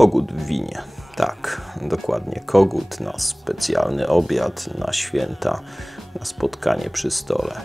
Kogut w winie. Tak, dokładnie. Kogut na specjalny obiad, na święta, na spotkanie przy stole.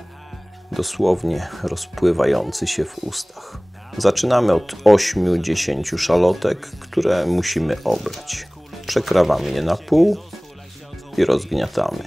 Dosłownie rozpływający się w ustach. Zaczynamy od 8-10 szalotek, które musimy obrać. Przekrawamy je na pół i rozgniatamy.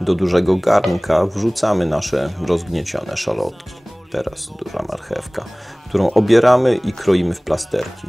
Do dużego garnka wrzucamy nasze rozgniecione szalotki. Teraz duża marchewka, którą obieramy i kroimy w plasterki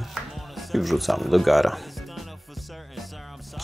i wrzucamy do gara.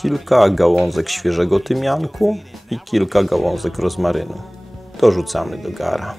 Kilka gałązek świeżego tymianku i kilka gałązek rozmarynu. Dorzucamy do gara.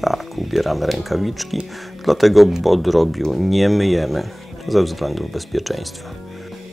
Tak, ubieramy rękawiczki, dlatego bodrobiu nie myjemy ze względów bezpieczeństwa.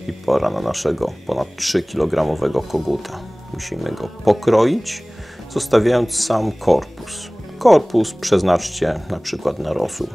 I pora na naszego ponad 3 kg koguta. Musimy go pokroić, zostawiając sam korpus. Korpus przeznaczcie na przykład na rosół.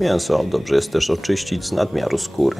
Mięso dobrze jest też oczyścić z nadmiaru skóry.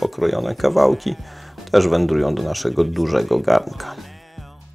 Pokrojone kawałki też wędrują do naszego dużego garnka.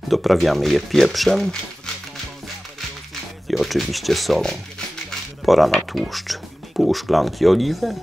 Doprawiamy je pieprzem i oczywiście solą. Pora na tłuszcz. Pół szklanki oliwy.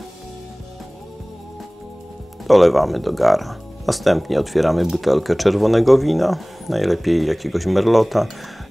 Dolewamy do gara. Następnie otwieramy butelkę czerwonego wina, najlepiej jakiegoś merlota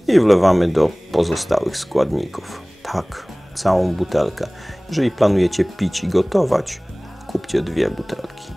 i wlewamy do pozostałych składników. Tak, całą butelkę. Jeżeli planujecie pić i gotować, kupcie dwie butelki.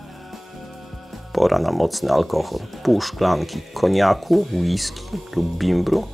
Pora na mocny alkohol. Pół szklanki koniaku, whisky lub bimbru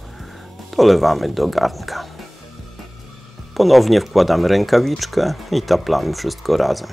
dolewamy do garnka. Ponownie wkładamy rękawiczkę i taplamy wszystko razem.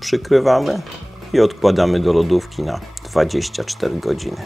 Przykrywamy i odkładamy do lodówki na 24 godziny.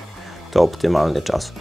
To optymalny czas.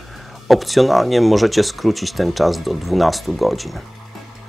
Opcjonalnie możecie skrócić ten czas do 12 godzin.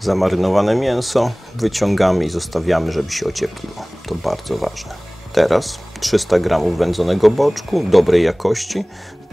Zamarynowane mięso wyciągamy i zostawiamy, żeby się ociepliło. To bardzo ważne. Teraz 300 g wędzonego boczku dobrej jakości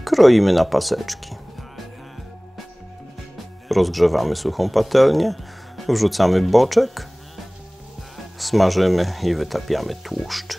kroimy na paseczki. Rozgrzewamy suchą patelnię, wrzucamy boczek, smażymy i wytapiamy tłuszcz.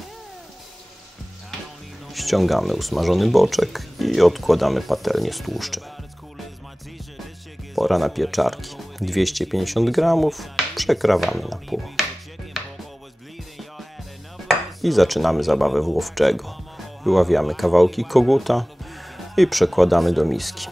Ściągamy usmażony boczek i odkładamy patelnię z tłuszczem. Pora na pieczarki. 250 gramów przekrawamy na pół. I zaczynamy zabawę łowczego. Wyławiamy kawałki koguta i przekładamy do miski.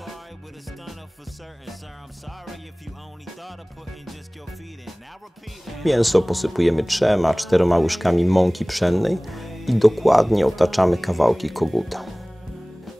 Mięso posypujemy trzema, czterema łyżkami mąki pszennej i dokładnie otaczamy kawałki koguta.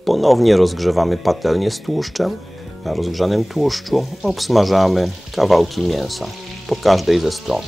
Ponownie rozgrzewamy patelnię z tłuszczem. Na rozgrzanym tłuszczu obsmażamy kawałki mięsa po każdej ze stron.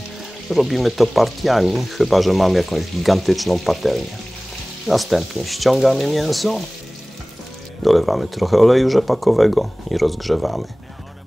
Robimy to partiami, chyba że mamy jakąś gigantyczną patelnię. Następnie ściągamy mięso, dolewamy trochę oleju rzepakowego i rozgrzewamy.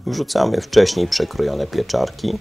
Wrzucamy wcześniej przekrojone pieczarki,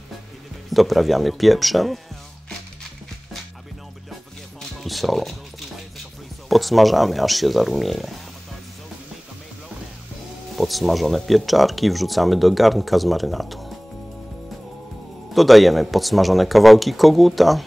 doprawiamy pieprzem i solą. Podsmażamy, aż się zarumienią. Podsmażone pieczarki wrzucamy do garnka z marynatą. Dodajemy podsmażone kawałki koguta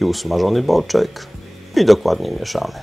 i usmażony boczek i dokładnie mieszamy.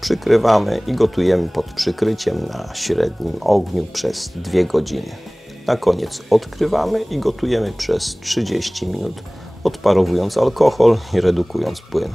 Przykrywamy i gotujemy pod przykryciem na średnim ogniu przez 2 godziny. Na koniec odkrywamy i gotujemy przez 30 minut, odparowując alkohol i redukując płyn.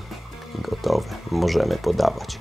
I gotowe, możemy podawać.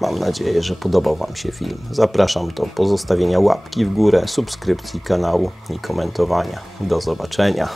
Mam nadzieję, że podobał Wam się film. Zapraszam do pozostawienia łapki w górę, subskrypcji kanału i komentowania. Do zobaczenia.